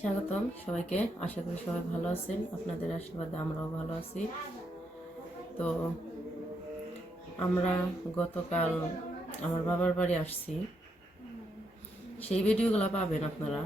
স্বাগতম সবাইকে। আশা করি সবাই ভালো আছেন। আপনাদের আশীর্বাদে আমরাও ভালো আছি। তো আমরা গতকাল আমার বাবার বাড়ি আসছি। সেই ভিডিওগুলো পাবেন আপনারা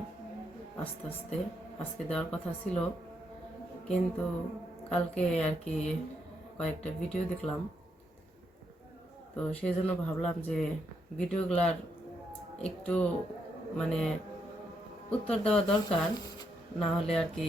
আস্তে আস্তে। আজকে দেওয়ার কথা ছিল। কিন্তু কালকে আর কি কয়েকটা ভিডিও দেখলাম। তো সেই জন্য ভাবলাম যে ভিডিওগুলার একটু মানে উত্তর দেওয়া দরকার, না হলে আর কি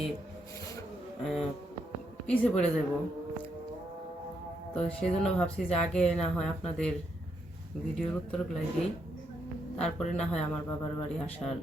পিছিয়ে পড়ে যাব। তো সেই জন্য ভাবছি যে আগে না হয় আপনাদের ভিডিওর উত্তরগুলাই দিই। তারপরে না হয় আমার বাবার বাড়ি আসার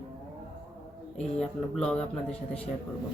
এই আপনার ব্লগ আপনাদের সাথে শেয়ার করব।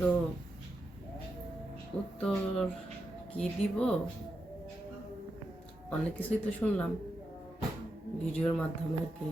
তো উত্তর কি দিব? অনেক কিছুই তো শুনলাম। ভিডিওর মাধ্যমে আর কি।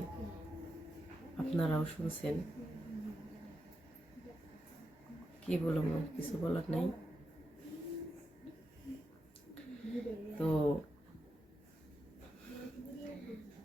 আপনারাও শুনছেন। কি বলব, কিছু বলার নাই। তো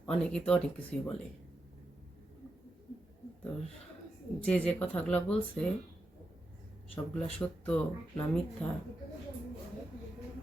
অনেকেই তো অনেক কিছুই বলে। তো যে যে কথাগুলো বলছে, সবগুলা সত্য না মিথ্যা,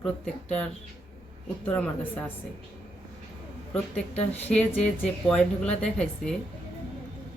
প্রত্যেকটার উত্তর আমার কাছে আছে। প্রত্যেকটা সে যে যে পয়েন্টগুলো দেখাইছে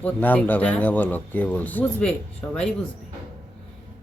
নামটা ভেঙে বলো কে বলছে? বুঝবে সবাই বুঝবে।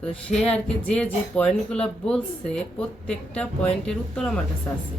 তো সে আর কি যে যে পয়েন্টগুলো বলছে প্রত্যেকটা পয়েন্টের উত্তর আমার কাছে আছে।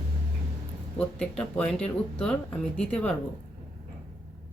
প্রত্যেকটা পয়েন্টের উত্তর আমি দিতে পারব।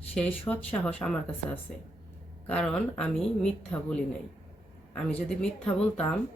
সেই সৎ সাহস আমার কাছে আছে। কারণ আমি মিথ্যা বলি নাই। আমি যদি মিথ্যা বলতাম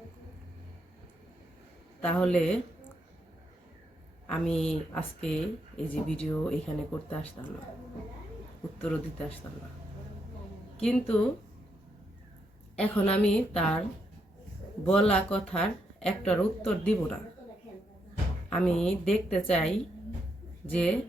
তাহলে আমি আজকে এই যে ভিডিও এখানে করতে আসতাম না। উত্তরও দিতে আসতাম না। কিন্তু এখন আমি তার বলা কথার একটার উত্তর দিব না। আমি দেখতে চাই যে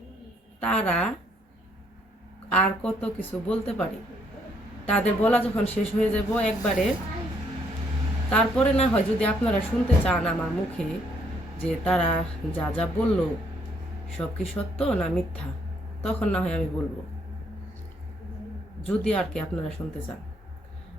তারা আর কত কিছু বলতে পারে। তাদের বলা যখন শেষ হয়ে যাব একবারে। তারপরে না হয় যদি আপনারা শুনতে চান আমার মুখে যে তারা যা যা বলল, সব কি সত্য না মিথ্যা, তখন না হয় আমি বলব। যদি আর কি আপনারা শুনতে চান।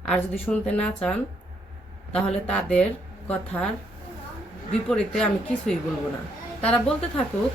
আর যদি শুনতে না চান, তাহলে তাদের কথার বিপরীতে আমি কিছুই বলব না। তারা বলতে থাকুক,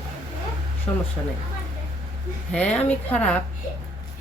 সমস্যা নেই। হ্যাঁ আমি খারাপ।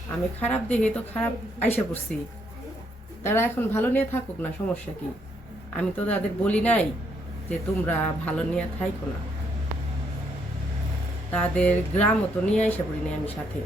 আমি খারাপ দেখে তো খারাপ আইসা পড়ছি। তারা এখন ভালো নিয়ে থাকুক না, সমস্যা কি? আমি তো তাদের বলি নাই যে তোমরা ভালো নিয়ে থাইকো না। তাদের গ্রামও তো নিয়ে আইসা পড়ি নাই আমি সাথে।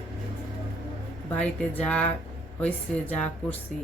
বাড়িতে যা হয়েছে যা করছি,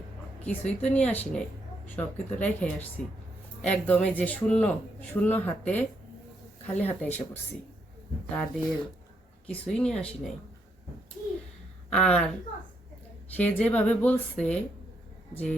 কিছুই তো নিয়ে আসি নাই সব কিছু রেখে আসছি। একদমই যে শূন্য শূন্য হাতে, খালি হাতে এসে পড়ছি। তাদের কিছুই নিয়ে আসি নাই। আর সে যেভাবে বলছে যে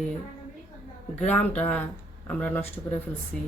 গ্রামটা আমরা নষ্ট করে ফেলছি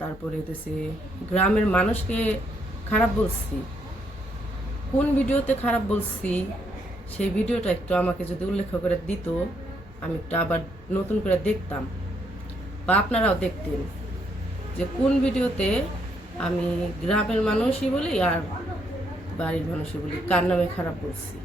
তারপরে হতেছে গ্রামের মানুষকে খারাপ বলছি, কোন ভিডিওতে খারাপ বলছি সেই ভিডিওটা একটু আমাকে যদি উল্লেখ করে দিত, আমি একটু আবার নতুন করে দেখতাম। বা আপনারাও দেখতেন যে কোন ভিডিওতে আমি গ্রামের মানুষই বলি আর বাড়ির মানুষই বলি, কার নামে খারাপ বলছি।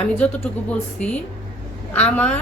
আমি যতটুকু বলছি, আমার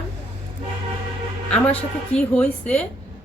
আমার সাথে কি হয়েছে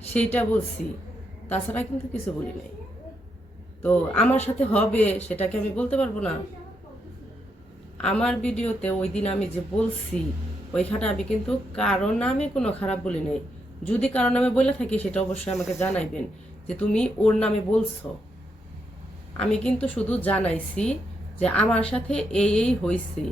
সেইটা বলছি। তাছাড়া কিন্তু কিছু বলি নাই। তো আমার সাথে হবে সেটাকে আমি বলতে পারব না। আমার ভিডিওতে ওই দিন আমি যে বলছি, ওইখানে আমি কিন্তু কারও নামে কোনো খারাপ বলি নাই। যদি কারও নামে বলে থাকি, সেটা অবশ্যই আমাকে জানাইবেন যে তুমি ওর নামে বলছো। আমি কিন্তু শুধু জানাইছি যে আমার সাথে এই এই হয়েছে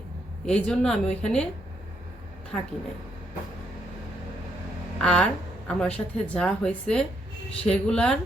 এই জন্য আমি ওইখানে থাকি নাই। আর আমার সাথে যা হয়েছে সেগুলার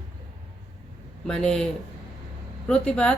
মানে প্রতিবাদ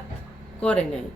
করে নাই।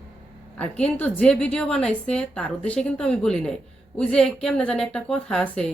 আর কিন্তু যে ভিডিও বানাইছে, তার উদ্দেশ্যে কিন্তু আমি বলি নাই। ওই যে কেমনে জানি একটা কথা আছে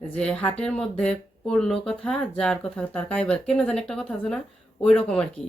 যে, হাটের মধ্যে পড়ল কথা, যার কথা তার কাইবার, কেমনে জানি একটা কথা আছে না? ওই রকম আর কি।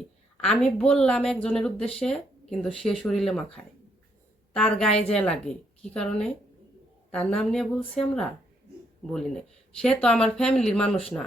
আমি বললাম একজনের উদ্দেশ্যে, কিন্তু সে শরীরে মাখায়। তার গায়ে যে লাগে, কি কারণে? তার নাম নিয়ে বলছি আমরা? বলি নাই। সে তো আমার ফ্যামিলির মানুষ না,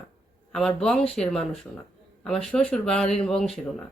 আমার বংশের মানুষও না, আমার শ্বশুর বাড়ির বংশেরও না,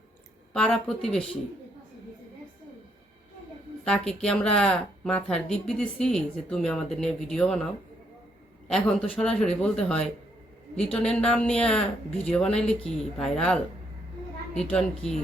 পাড়া প্রতিবেশী। তাকে কি আমরা মাথার দিব্যি দিছি যে তুমি আমাদের নিয়ে ভিডিও বানাও? এখন তো সরাসরি বলতে হয়, লিটনের নাম নিয়ে ভিডিও বানাইলে কি ভাইরাল লিটন কি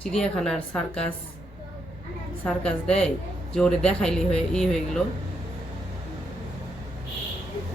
চিড়িয়াখানার সার্কাস সার্কাস দেয়? যে ওরে দেখাইলে হয়ে, ই হয়ে গেল।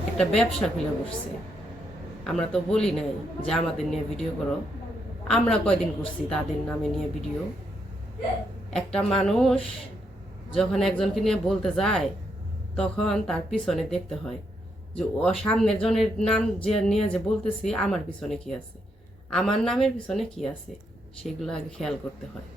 একটা ব্যবসা খুলে বসছে। আমরা তো বলি নাই যে আমাদের নিয়ে ভিডিও করো। আমরা কয়দিন করছি তাদের নামে নিয়ে ভিডিও একটা মানুষ যখন একজনকে নিয়ে বলতে যায়, তখন তার পিছনে দেখতে হয় যে, ও সামনের জনের নাম যে নিয়ে যে বলতেছি, আমার পিছনে কি আছে? আমার নামের পিছনে কি আছে? সেগুলো আগে খেয়াল করতে হয়।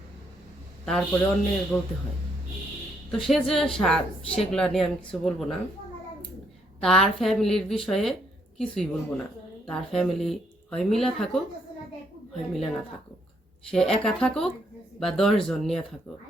তারপরে অন্যের বলতে হয়। তো সে যে স্বাদ সেগুলো নিয়ে আমি কিছু বলব না। তার ফ্যামিলির বিষয়ে কিছুই বলব না। তার ফ্যামিলি হয় মিলা থাকুক, হয় মিলা না থাকুক। সে একা থাকুক বা দশজন নিয়ে থাকুক,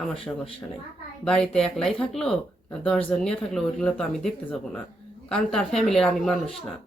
আমার সমস্যা নেই। বাড়িতে একলাই থাকল, দশজন নিয়ে থাকল ওইগুলো তো আমি দেখতে যাব না। কারণ তার ফ্যামিলির আমি মানুষ না।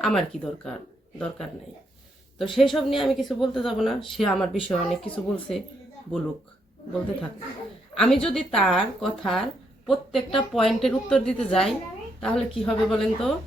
আমার কি দরকার? দরকার নেই। তো সেই সব নিয়ে আমি কিছু বলতে যাব না। সে আমার বিষয়ে অনেক কিছু বলছে। বলুক, বলতে থাক। আমি যদি তার কথার প্রত্যেকটা পয়েন্টের উত্তর দিতে যাই, তাহলে কি হবে বলেন তো?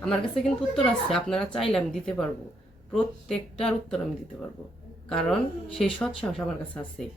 আমার কাছে কিন্তু উত্তর আছে। আপনারা চাইলে আমি দিতে পারব। প্রত্যেকটার উত্তর আমি দিতে পারব। কারণ সেই সৎ সাহস আমার কাছে আছে।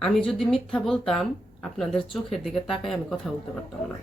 আমি যদি মিথ্যা বলতাম, আপনাদের চোখের দিকে তাকায় আমি কথা বলতে পারতাম না।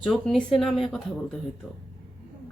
চোখ নিচে নামে কথা বলতে হইতো।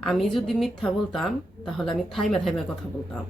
আমি যদি মিথ্যা বলতাম, তাহলে আমি থাইমে থাইমে কথা বলতাম।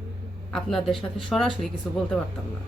আপনাদের সাথে সরাসরি কিছু বলতে পারতাম না।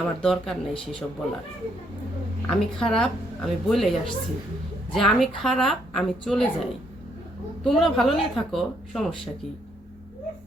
আমার দরকার নেই সেসব বলার। আমি খারাপ, আমি বলেই আসছি। যে আমি খারাপ, আমি চলে যাই। তোমরা ভালো নিয়ে থাকো, সমস্যা কি?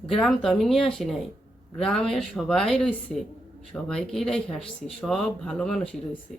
গ্রাম তো আমি নিয়ে আসি নাই। গ্রামের সবাই রইছে। সবাইকেই রেখে আসছি, সব ভালো মানুষই রয়েছে।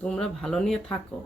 তোমরা ভালো নিয়ে থাকো।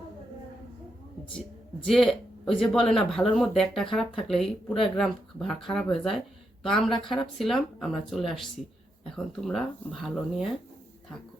যে ওই যে বলে না, ভালোর মধ্যে একটা খারাপ থাকলেই পুরো গ্রাম খারাপ হয়ে যায়। তো আমরা খারাপ ছিলাম, আমরা চলে আসছি। এখন তোমরা ভালো নিয়ে থাকো।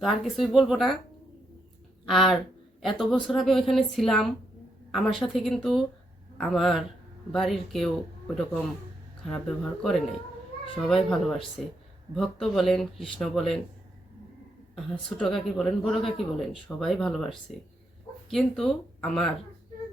তো আর কিছুই বলব না। আর এত বছর আমি ওইখানে ছিলাম, আমার সাথে কিন্তু আমার বাড়ির কেউ ওইরকম খারাপ ব্যবহার করে নাই। সবাই ভালোবাসছে। ভক্ত বলেন, কৃষ্ণ বলেন ছোট কাকি বলেন, বড় কাকি বলেন, সবাই ভালোবাসছে। কিন্তু আমার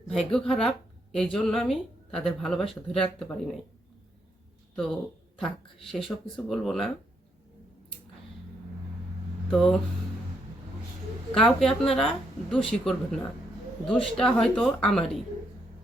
ভাগ্য খারাপ এই জন্য আমি তাদের ভালোবাসা ধরে রাখতে পারি নাই। তো থাক সেসব কিছু বলব না। তো কাউকে আপনারা দোষী করবেন না। দোষটা হয়তো আমারই।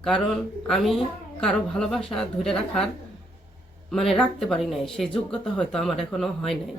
কারণ আমি কারও ভালোবাসা ধরে রাখার মানে রাখতে পারি নাই। সেই যোগ্যতা হয়তো আমার এখনও হয় নাই।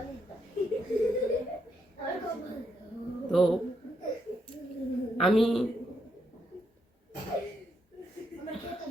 তো আমি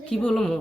কি বলব?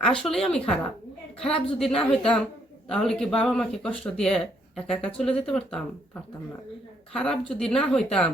আসলেই আমি খারাপ। খারাপ যদি না হইতাম, তাহলে কি বাবা মাকে কষ্ট দিয়ে একা একা চলে যেতে পারতাম? পারতাম না। খারাপ যদি না হইতাম,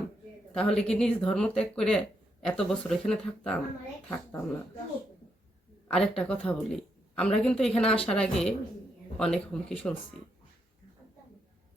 তাহলে কি নিজ ধর্ম ত্যাগ করে এত বছর এখানে থাকতাম? থাকতাম না। আরেকটা কথা বলি। আমরা কিন্তু এখানে আসার আগে অনেক হুমকি শুনছি।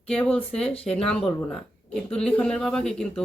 কে বলছে সে নাম বলব না। কিন্তু লিখনের বাবাকে কিন্তু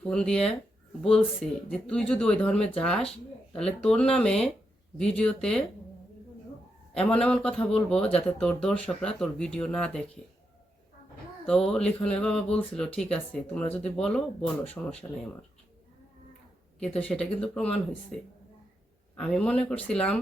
ফোন দিয়ে বলছে যে, তুই যদি ওই ধর্মে যাস, তাহলে তোর নামে ভিডিওতে এমন এমন কথা বলব যাতে তোর দর্শকরা তোর ভিডিও না দেখে। তো লিখনের বাবা বলছিল, ঠিক আছে, তোমরা যদি বলো বলো, সমস্যা নেই আমার। কিন্তু সেটা কিন্তু প্রমাণ হয়েছে আমি মনে করছিলাম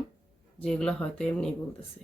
যে এগুলো হয়তো এমনি বলতেছে।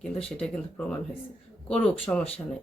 কিন্তু সেটা কিন্তু প্রমাণ হয়েছে। করুক, সমস্যা নেই।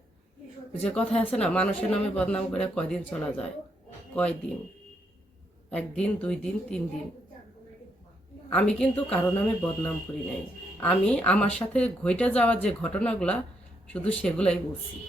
যে কথা আছে না, মানুষের নামে বদনাম করে কয়দিন চলা যায়? কয়দিন? একদিন, দুই দিন, তিন দিন। আমি কিন্তু কারও নামে বদনাম করি নাই। আমি আমার সাথে ঘটে যাওয়ার যে ঘটনাগুলা, শুধু সেগুলাই বলছি।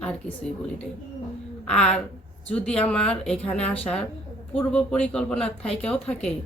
আর কিছুই বলি নাই। আর যদি আমার এখানে আসার পূর্ব পরিকল্পনা থাইকেও থাকে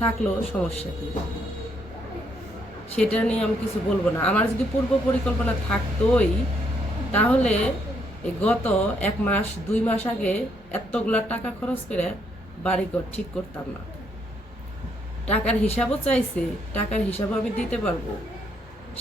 থাকলেও সমস্যা কি? সেটা নিয়ে আমি কিছু বলব না। আমার যদি পূর্ব পরিকল্পনা থাকতোই, তাহলে গত এক মাস, দুই মাস আগে এতগুলা টাকা খরচ করে বাড়িঘর ঠিক করতাম না। টাকার হিসাবও চাইছে, টাকার হিসাবও আমি দিতে পারব।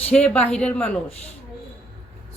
সে বাহিরের মানুষ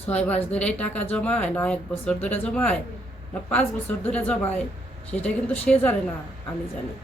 ছয় মাস ধরে টাকা জমায়, না এক বছর ধরে জমায়, না পাঁচ বছর ধরে জমায়, সেটা কিন্তু সে জানে না, আমি জানি।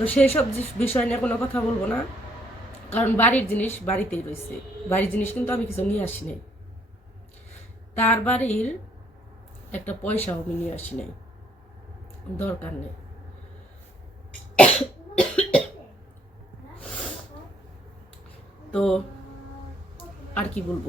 তো সেই সব বিষয় নিয়ে কোনো কথা বলব না। কারণ বাড়ির জিনিস বাড়িতেই রয়েছে। বাড়ির জিনিস কিন্তু আমি কিছু নিয়ে আসি নাই। তার বাড়ির একটা পয়সাও আমি নিয়ে আসি নাই। দরকার নেই। তো আর কি বলব?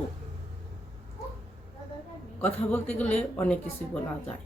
কথা বলতে গেলে অনেক কিছু বলা যায়।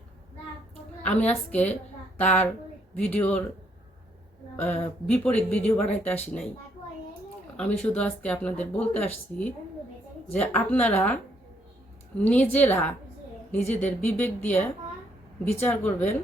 আমি আজকে তার ভিডিওর বিপরীত ভিডিও বানাইতে আসি নাই। আমি শুধু আজকে আপনাদের বলতে আসছি যে আপনারা নিজেরা নিজেদের বিবেক দিয়ে বিচার করবেন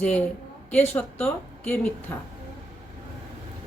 যে কে সত্য, কে মিথ্যা।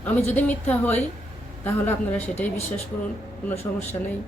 আমি যদি মিথ্যা হই, তাহলে আপনারা সেটাই বিশ্বাস করুন, কোনো সমস্যা নেই।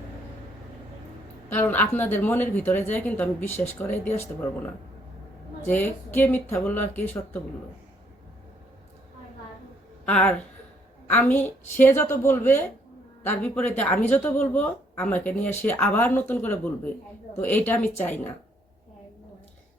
কারণ আপনাদের মনের ভিতরে যায় কিন্তু আমি বিশ্বাস করাই দিয়ে আসতে পারব না যে কে মিথ্যা বলল আর কে সত্য বলল। আর আমি, সে যত বলবে, তার বিপরীতে আমি যত বলব, আমাকে নিয়ে সে আবার নতুন করে বলবে। তো এইটা আমি চাই না।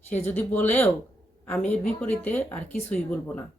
সে যদি বলেও, আমি এর বিপরীতে আর কিছুই বলব না।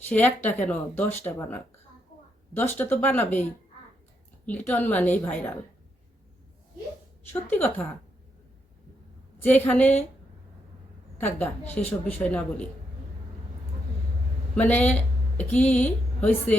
সে একটা কেন? দশটা বানাক। দশটা তো বানাবেই। লিটন মানেই ভাইরাল। সত্যি কথা। যেখানে থাকবা, সেসব বিষয় না বলি। মানে কি হয়েছে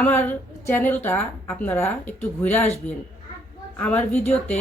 আমার চ্যানেলটা আপনারা একটু ঘুরে আসবেন। আমার ভিডিওতে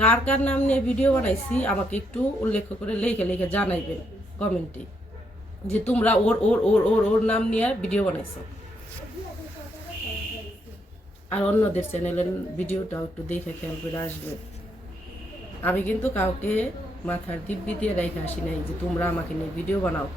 কার কার নাম নিয়ে ভিডিও বানাইছি আমাকে একটু উল্লেখ করে লিখে লেখে জানাইবেন কমেন্টে, যে তোমরা ওর ওর ওর ওর ওর নাম নিয়ে ভিডিও বানাইছো। আর অন্যদের চ্যানেলের ভিডিওটাও একটু দেখে খেয়াল করে আসবে। আমি কিন্তু কাউকে মাথার দিব্যি দিয়ে রেখে আসি নাই যে তোমরা আমাকে নিয়ে ভিডিও বানাও।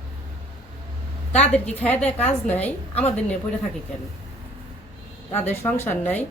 তাদের কি খায় দেয় কাজ নাই? আমাদের নিয়ে পড়ে থাকে কেন? তাদের সংসার নাই?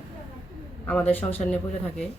আমাদের সংসার নিয়ে পড়ে থাকে।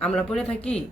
আমরা পড়ে থাকি?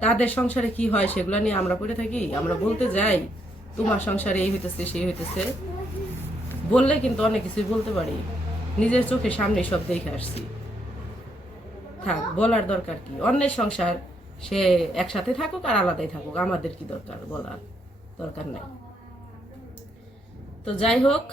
তাদের সংসারে কি হয় সেগুলো নিয়ে আমরা পড়ে থাকি? আমরা বলতে যাই, তোমার সংসারে এই হইতেছে, সেই হইতেছে। বললে কিন্তু অনেক কিছুই বলতে পারি। নিজের চোখের সামনে সব দেখে আসছি। থাক, বলার দরকার কি? অন্যের সংসার সে একসাথে থাকুক আর আলাদাই থাকুক। আমাদের কি দরকার বলার? দরকার নাই। তো যাই হোক,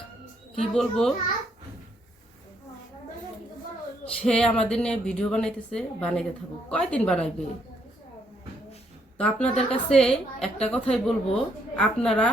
কি বলব? সে আমাদের নিয়ে ভিডিও বানাইতেছে, বানাইতে থাকুক। কয়দিন বানাইবে? তো আপনাদের কাছে একটা কথাই বলব, আপনারা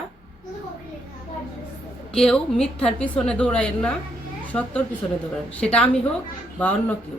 কেউ মিথ্যার পিছনে দৌড়ায়েন না, সত্যর পিছনে দৌড়ান। সেটা আমি হোক বা অন্য কেউ।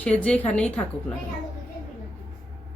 সে যেখানেই থাকুক না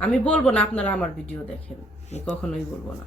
আমি বলব না আপনারা আমার ভিডিও দেখেন, আমি কখনোই বলব না।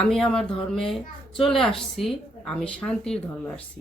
আমি আমার ধর্মে চলে আসছি, আমি শান্তির ধর্মে আসছি।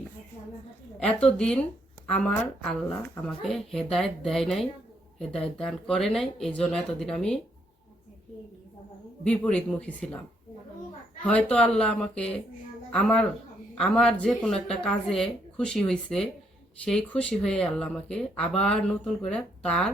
এতদিন আমার আল্লাহ আমাকে হেদায়েত দেয় নাই, হেদায়েত দান করে নাই এই জন্য এতদিন আমি বিপরীতমুখী ছিলাম। হয়তো আল্লাহ আমাকে আমার আমার যে কোনো একটা কাজে খুশি হয়েছে সেই খুশি হয়ে আল্লাহ আমাকে আবার নতুন করে তার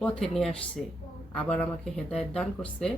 পথে নিয়ে আসছে, আবার আমাকে হেদায়েত দান করছে।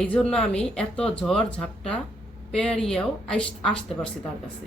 এই জন্য আমি এত ঝড় ঝাপটা পেরিয়েও আসতে পারছি তার কাছে।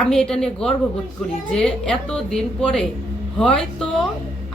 আমি এটা নিয়ে গর্ববোধ করি যে এত দিন পরে হয়তো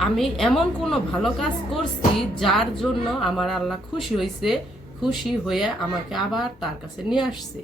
আমি এমন কোনো ভালো কাজ করছি যার জন্য আমার আল্লাহ খুশি হয়েছে খুশি হয়ে আমাকে আবার তার কাছে নিয়ে আসছে।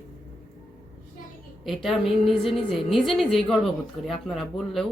এটা আমি নিজে নিজে নিজে নিজেই গর্ববোধ করি, আপনারা বললেও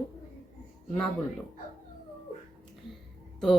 না বললেও। তো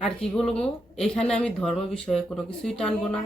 আর কি বলব? এখানে আমি ধর্ম বিষয়ে কোনো কিছুই টানবো না।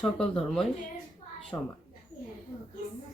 সকল ধর্মই সমান।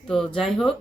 তো যাই হোক,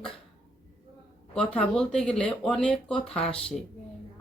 কথা বলতে গেলে অনেক কথা আসে।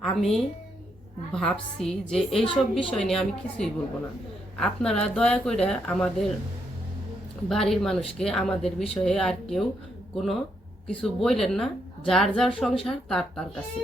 আমি ভাবছি যে এইসব বিষয় নিয়ে আমি কিছুই বলব না। আপনারা দয়া করে আমাদের বাড়ির মানুষকে আমাদের বিষয়ে আর কেউ কোনো কিছু বললেন না, যার যার সংসার তার তার কাছে।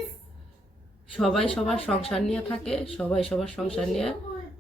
সবাই সবার সংসার নিয়ে থাকে, সবাই সবার সংসার নিয়ে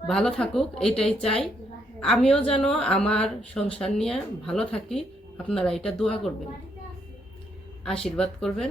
ভালো থাকুক, এটাই চাই। আমিও যেন আমার সংসার নিয়ে ভালো থাকি, আপনারা এটা দোয়া করবেন। আশীর্বাদ করবেন,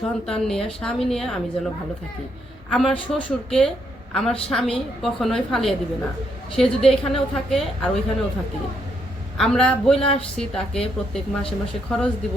সন্তান নিয়ে, স্বামী নিয়ে আমি যেন ভালো থাকি। আমার শ্বশুরকে আমার স্বামী কখনোই ফালিয়ে দিবে না। সে যদি এখানেও থাকে আর ওইখানেও থাকে। আমরা বইলা আসছি, তাকে প্রত্যেক মাসে মাসে খরচ দিব।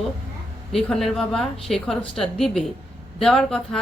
লিখনের বাবা সেই খরচটা দিবে। দেওয়ার কথা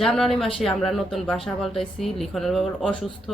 জানুয়ারি মাসে আমরা নতুন বাসা পাল্টাইছি, লিখনের বাবার অসুস্থ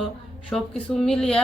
সব কিছু মিলিয়া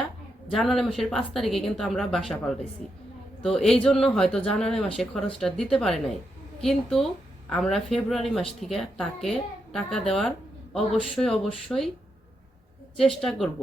জানুয়ারি মাসের পাঁচ তারিখে কিন্তু আমরা বাসা পাল্টাইছি। তো এই জন্য হয়তো জানুয়ারি মাসে খরচটা দিতে পারে নাই। কিন্তু আমরা ফেব্রুয়ারি মাস থেকে তাকে টাকা দেওয়ার অবশ্যই অবশ্যই চেষ্টা করব।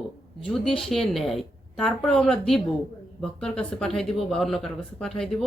যদি সে নেয়, তারপরেও আমরা দিব, ভক্তর কাছে পাঠাই দিব বা অন্য কারোর কাছে পাঠাই দিব,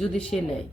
যদি সে নেয়।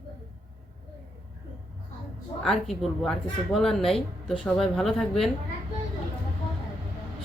আর কি বলব, আর কিছু বলার নাই। তো সবাই ভালো থাকবেন,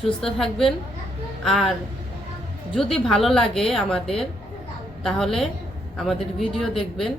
সুস্থ থাকবেন। আর যদি ভালো লাগে আমাদের, তাহলে আমাদের ভিডিও দেখবেন।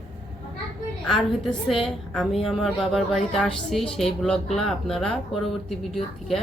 আর হইতেছে, আমি আমার বাবার বাড়িতে আসছি, সেই ব্লগগুলো আপনারা পরবর্তী ভিডিও থেকে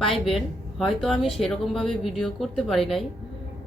পাইবেন। হয়তো আমি সেরকমভাবে ভিডিও করতে পারি নাই,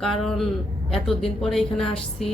কারণ এতদিন পরে এখানে আসছি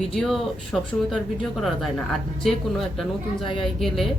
ভিডিও, সবসময় তো আর ভিডিও করা যায় না। আর যে কোনো একটা নতুন জায়গায় গেলে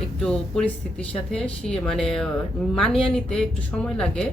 একটু পরিস্থিতির সাথে সে- মানে মানিয়ে নিতে একটু সময় লাগে।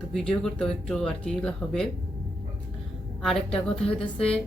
তো ভিডিও করতেও একটু আর কি ইয়ে হবে। আরেকটা কথা হইতেছে,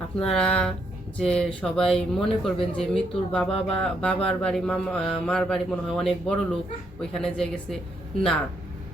আপনারা যে সবাই মনে করবেন যে মৃত্যুর বাবা বা, বাবার বাড়ি, মামা, মার বাড়ি মনে হয় অনেক বড় লোক, ওইখানে যে গেছে। না,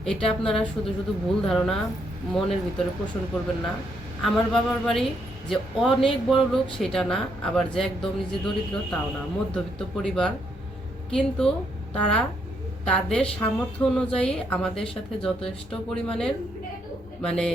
এটা আপনারা শুধু শুধু ভুল ধারণা মনের ভিতরে পোষণ করবেন না। আমার বাবার বাড়ি যে অনেক বড় লোক সেটা না, আবার যে একদম নিজে দরিদ্র তাও না, মধ্যবিত্ত পরিবার। কিন্তু তারা তাদের সামর্থ্য অনুযায়ী আমাদের সাথে যথেষ্ট পরিমাণের মানে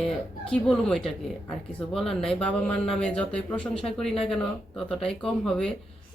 কি বলুম ওইটাকে আর কিছু বলার নাই। বাবা মার নামে যতই প্রশংসা করি না কেন, ততটাই কম হবে।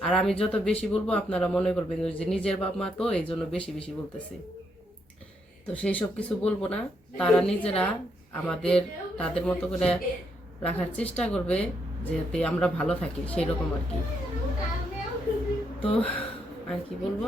আর আমি যত বেশি বলব, আপনারা মনে করবেন যে নিজের বাপ মা তো এই জন্য বেশি বেশি বলতেছি। তো সেই সব কিছু বলব না। তারা নিজেরা আমাদের, তাদের মতো করে রাখার চেষ্টা করবে যাতে আমরা ভালো থাকি সেই রকম আর কি। তো আর কি বলব?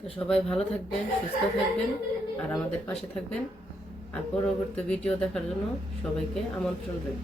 তো সবাই ভালো থাকবেন, সুস্থ থাকবেন, আর আমাদের পাশে থাকবেন। আর পরবর্তী ভিডিও দেখার জন্য সবাইকে আমন্ত্রণ রইল।